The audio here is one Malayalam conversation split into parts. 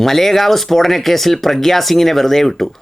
മലേഗാവ് സ്ഫോടനക്കേസിൽ പ്രഗ്യാ വെറുതെ വിട്ടു.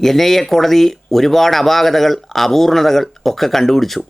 എൻ ഐ എ കോടതി ഒരുപാട് അപാകതകൾ അപൂർണതകൾ ഒക്കെ കണ്ടുപിടിച്ചു.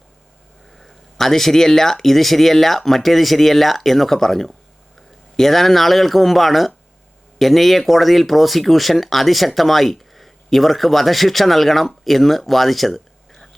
അത് ശരിയല്ല ഇത് ശരിയല്ല മറ്റേത് ശരിയല്ല എന്നൊക്കെ പറഞ്ഞു. ഏതാനും നാളുകൾക്ക് മുമ്പാണ് എൻ ഐ എ കോടതിയിൽ പ്രോസിക്യൂഷൻ അതിശക്തമായി ഇവർക്ക് വധശിക്ഷ നൽകണം എന്ന് വാദിച്ചത്.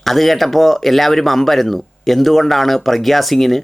അത് കേട്ടപ്പോൾ എല്ലാവരും അമ്പരന്നു. എന്തുകൊണ്ടാണ് പ്രഗ്യാ സിംഗിന്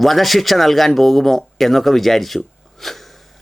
വധശിക്ഷ നൽകാൻ പോകുമോ എന്നൊക്കെ വിചാരിച്ചു.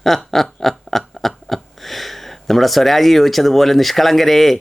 നമ്മുടെ സ്വരാജി ചോദിച്ചതുപോലെ നിഷ്കളങ്കരെ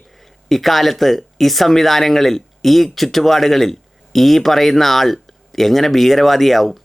ഇക്കാലത്ത് ഈ സംവിധാനങ്ങളിൽ ഈ ചുറ്റുപാടുകളിൽ ഈ പറയുന്ന ആൾ എങ്ങനെ ഭീകരവാദിയാവും?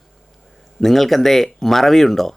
നിങ്ങൾക്കെന്തേ മറവിയുണ്ടോ?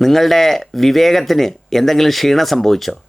നിങ്ങളുടെ വിവേകത്തിന് എന്തെങ്കിലും ക്ഷീണം സംഭവിച്ചോ?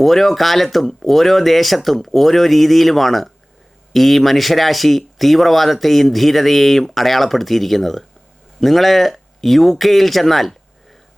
ഓരോ കാലത്തും ഓരോ ദേശത്തും ഓരോ രീതിയിലുമാണ് ഈ മനുഷ്യരാശി തീവ്രവാദത്തെയും ധീരതയെയും അടയാളപ്പെടുത്തിയിരിക്കുന്നത്. നിങ്ങൾ യു കെയിൽ ചെന്നാൽ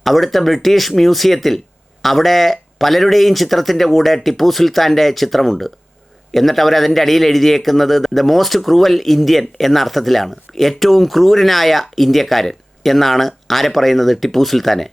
അവിടുത്തെ ബ്രിട്ടീഷ് മ്യൂസിയത്തിൽ അവിടെ പലരുടെയും ചിത്രത്തിന്റെ കൂടെ ടിപ്പു സുൽത്താന്റെ ചിത്രമുണ്ട്. എന്നിട്ട് അവർ അവരതിന്റെ അടിയിൽ എഴുതിയേക്കുന്നത് ദ മോസ്റ്റ് ക്രൂവൽ ഇന്ത്യൻ എന്ന അർത്ഥത്തിലാണ്. ഏറ്റവും ക്രൂരനായ ഇന്ത്യക്കാരൻ എന്നാണ് ആരെ പറയുന്നത് ടിപ്പു സുൽത്താനെ.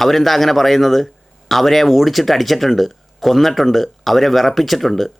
അവരെന്താ അങ്ങനെ പറയുന്നത്? അവരെ ഓടിച്ചിട്ട് അടിച്ചിട്ടുണ്ട് കൊന്നിട്ടുണ്ട് അവരെ വിറപ്പിച്ചിട്ടുണ്ട്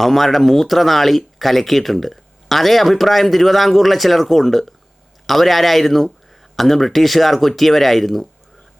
അവന്മാരുടെ മൂത്രനാളി കലക്കിയിട്ടുണ്ട്. അതേ അഭിപ്രായം തിരുവിതാംകൂറിലെ ചിലർക്കും ഉണ്ട്. അവരാരായിരുന്നു? അന്ന് ബ്രിട്ടീഷുകാർ കൊറ്റിയവരായിരുന്നു.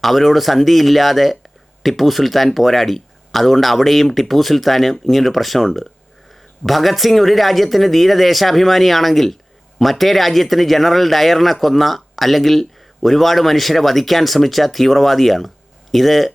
അവരോട് സന്ധിയില്ലാതെ ടിപ്പു സുൽത്താൻ പോരാടി. അതുകൊണ്ട് അവിടെയും ടിപ്പു സുൽത്താന് ഇങ്ങനൊരു പ്രശ്നമുണ്ട്. ഭഗത് സിംഗ് ഒരു രാജ്യത്തിന് ധീരദേശാഭിമാനിയാണെങ്കിൽ മറ്റേ രാജ്യത്തിന് ജനറൽ ഡയറിനെ കൊന്ന അല്ലെങ്കിൽ ഒരുപാട് മനുഷ്യരെ വധിക്കാൻ ശ്രമിച്ച തീവ്രവാദിയാണ്. ഇത്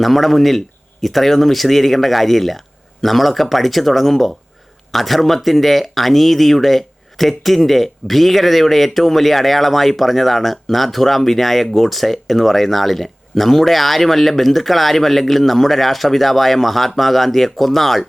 നമ്മുടെ മുന്നിൽ ഇത്രയൊന്നും വിശദീകരിക്കേണ്ട കാര്യമില്ല. നമ്മളൊക്കെ പഠിച്ചു തുടങ്ങുമ്പോൾ അധർമ്മത്തിന്റെ അനീതിയുടെ തെറ്റിന്റെ ഭീകരതയുടെ ഏറ്റവും വലിയ അടയാളമായി പറഞ്ഞതാണ് നാഥുറാം വിനായക് ഗോഡ്സെ എന്ന് പറയുന്ന ആളിനെ. നമ്മുടെ ആരുമല്ല ബന്ധുക്കൾ ആരുമല്ലെങ്കിലും നമ്മുടെ രാഷ്ട്രപിതാവായ മഹാത്മാഗാന്ധിയെ കൊന്നാൾ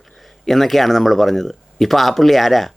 എന്നൊക്കെയാണ് നമ്മൾ പറഞ്ഞത്. ഇപ്പോൾ ആ പുള്ളി ആരാ?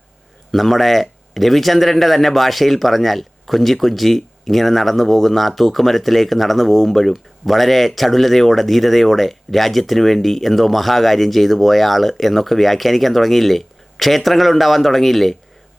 നമ്മുടെ രവിചന്ദ്രന്റെ തന്നെ ഭാഷയിൽ പറഞ്ഞാൽ കൊഞ്ചി കൊഞ്ചി ഇങ്ങനെ നടന്നു പോകുന്ന ആ തൂക്കുമരത്തിലേക്ക് നടന്നു പോകുമ്പോഴും വളരെ ചടുലതയോടെ ധീരതയോടെ രാജ്യത്തിനു വേണ്ടി എന്തോ മഹാകാര്യം ചെയ്തു പോയ ആൾ എന്നൊക്കെ വ്യാഖ്യാനിക്കാൻ തുടങ്ങിയില്ലേ? ക്ഷേത്രങ്ങൾ ഉണ്ടാവാൻ തുടങ്ങിയില്ലേ?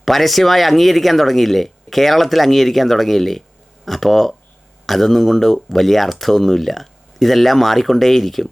പരസ്യമായി അംഗീകരിക്കാൻ തുടങ്ങിയില്ലേ? കേരളത്തിൽ അംഗീകരിക്കാൻ തുടങ്ങിയില്ലേ? അപ്പോൾ അതൊന്നും കൊണ്ട് വലിയ അർത്ഥമൊന്നുമില്ല. ഇതെല്ലാം മാറിക്കൊണ്ടേയിരിക്കും.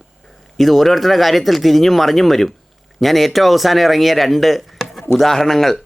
ഇത് ഓരോരുത്തരുടെ കാര്യത്തിൽ തിരിഞ്ഞും മറിഞ്ഞും വരും. ഞാൻ ഏറ്റവും അവസാനം ഇറങ്ങിയ രണ്ട് ഉദാഹരണങ്ങൾ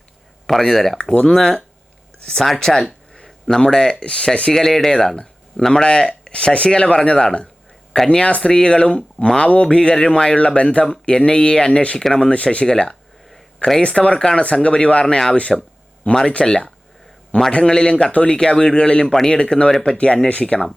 പറഞ്ഞു തരാം ഒന്ന് സാക്ഷാൽ നമ്മുടെ ശശികലയുടേതാണ്. നമ്മുടെ ശശികല പറഞ്ഞതാണ് കന്യാസ്ത്രീകളും മാവോ ഭീകരരുമായുള്ള ബന്ധം എൻ ഐ എ അന്വേഷിക്കണമെന്ന് ശശികല. ക്രൈസ്തവർക്കാണ് സംഘപരിവാറിനെ ആവശ്യം. മറിച്ചല്ല. മഠങ്ങളിലും കത്തോലിക്ക വീടുകളിലും പണിയെടുക്കുന്നവരെ പറ്റി അന്വേഷിക്കണം.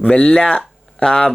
വല്ല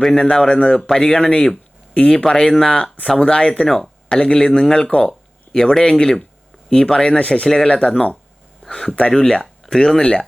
പിന്നെന്താ പറയുന്നത് പരിഗണനയും ഈ പറയുന്ന സമുദായത്തിനോ അല്ലെങ്കിൽ നിങ്ങൾക്കോ എവിടെയെങ്കിലും ഈ പറയുന്ന ശശിലകളെ തന്നോ? തരൂല്ല തീർന്നില്ല.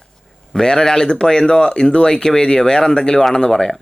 വേറൊരാൾ ഇതിപ്പോൾ എന്തോ ഹിന്ദു ഐക്യവേദിയോ വേറെന്തെങ്കിലും ആണെന്ന് പറയാം.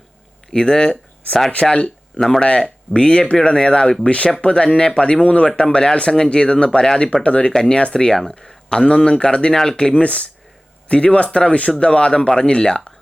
ഇത് സാക്ഷാൽ നമ്മുടെ ബി ജെ പിയുടെ നേതാവ് ബിഷപ്പ് തന്നെ പതിമൂന്ന് വട്ടം ബലാത്സംഗം ചെയ്തെന്ന് പരാതിപ്പെട്ടത് ഒരു കന്യാസ്ത്രീയാണ്. അന്നൊന്നും കർദിനാൾ ക്ലിമിസ് തിരുവസ്ത്ര വിശുദ്ധവാദം പറഞ്ഞില്ല.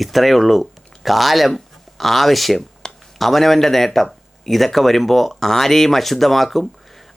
ഇത്രയേ ഉള്ളൂ. കാലം ആവശ്യം അവനവന്റെ നേട്ടം. ഇതൊക്കെ വരുമ്പോൾ ആരെയും അശുദ്ധമാക്കും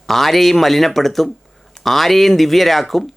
ആരെയും മലിനപ്പെടുത്തും ആരെയും ദിവ്യരാക്കും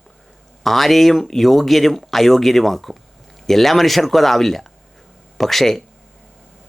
ആരെയും യോഗ്യരും അയോഗ്യരുമാക്കും. എല്ലാ മനുഷ്യർക്കും അതാവില്ല. പക്ഷേ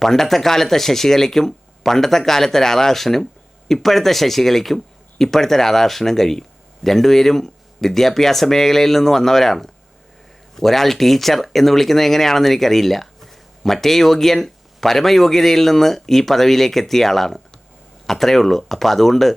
പണ്ടത്തെ കാലത്തെ ശശികലയ്ക്കും പണ്ടത്തെ കാലത്തെ രാധാകൃഷ്ണനും ഇപ്പോഴത്തെ ശശികലയ്ക്കും ഇപ്പോഴത്തെ രാധാകൃഷ്ണനും കഴിയും. രണ്ടുപേരും വിദ്യാഭ്യാസ മേഖലയിൽ നിന്ന് വന്നവരാണ്. ഒരാൾ ടീച്ചർ എന്ന് വിളിക്കുന്നത് എങ്ങനെയാണെന്ന് എനിക്കറിയില്ല. മറ്റേ യോഗ്യൻ പരമയോഗ്യതയിൽ നിന്ന് ഈ പദവിയിലേക്ക് എത്തിയ ആളാണ്. അത്രയേ ഉള്ളൂ. അപ്പോൾ അതുകൊണ്ട്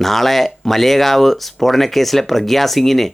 നാളെ മലേഗാവ് സ്ഫോടന കേസിലെ പ്രഗ്യാ സിംഗിന്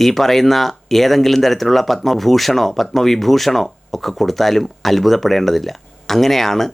ഈ പറയുന്ന ഏതെങ്കിലും തരത്തിലുള്ള പത്മഭൂഷണോ പത്മവിഭൂഷണോ ഒക്കെ കൊടുത്താലും അത്ഭുതപ്പെടേണ്ടതില്ല. അങ്ങനെയാണ്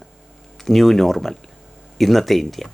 ന്യൂ നോർമൽ ഇന്നത്തെ ഇന്ത്യ.